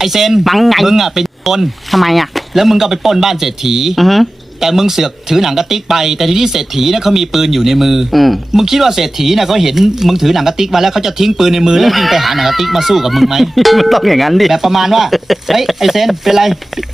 ไอเซนบังไง มึงอะเป็นโจรทำไมอะ แล้วมึงก็ไปปล้นบ้านเศรษฐี อือฮึ แต่มึงเสือกถือหนังกระติกไป แต่ทีนี้เศรษฐีเนี่ยเขามีปืนอยู่ในมืออม มึงคิดว่าเศรษฐีเนี่ยเขาเห็นมึงถือหนังกระติกมาแล้วเขาจะทิ้งปืนในมือแล้ววิ่งไปหาหนังกระติกมาสู้กับมึงไหม มันต้องอย่างนั้นดิ แบบประมาณว่า เฮ้ยไอเซนเป็นไร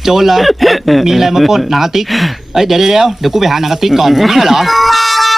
โจรเหรอมีอะไรมาปล้นหนังกระติกเอ้ยเดี๋ยวเดี๋ยวเดี๋ยวเดี๋ยวกูไปหาหนังกระติกก่อนนี่เหรอ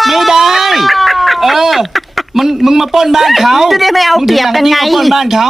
ไม่ได้ เออ มัน มึงมา ปล้นบ้านเขาจะได้ไม่เอาเปรียบกันไง มึถือหนักระติมาปล้นบ้านเขา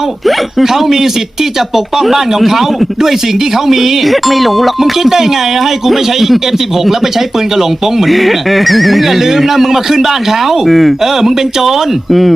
เขามีสิทธิ์ที่จะปกป้องบ้านของเขา ด้วยสิ่งที่เขามี ไม่รู้หรอก มึงคิดได้ไงให้กูไม่ใช้ F16 แล้วไปใช้ปืนกระหล่งโป้งเหมือนมึงอะมึงอย่าลืมนะมึงมาขึ้นบ้านเขาอืม เออ มึงเป็นโจรอืม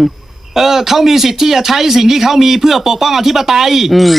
เออเขามีสิทธิ์ที่จะใช้สิ่งที่เขามีเพื่อปกป้องอธิปไตยอืม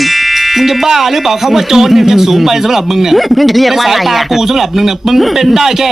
มึงจะบ้าหรือเปล่าคำว่าโจรเนี่ยยังสูงไปสำหรับมึงเนี่ยมันจะเรียกว่าในอะไรสายตาอะกูสำหรับมึงเนี่ยมึงเป็นได้แค่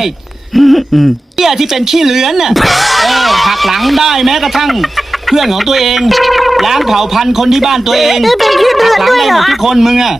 เตี้ยที่เป็นขี้เลื้อนน่ะเออหักหลัง ได้แม้กระทั่งเพื่อนของตัวเองล้างเผ่าพันธุ์คนที่บ้านตัวเองนี่เป็นขี้เลื้อนหักหลังด้วยได้เหหรมอดทุกคนมึงอะ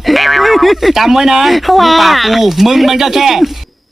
จำไว้นะว่ามึงปากกูมึงมันก็แค่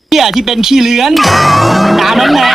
เตี้ยที่เป็นขี้เลื้อนตามนั้นแหละ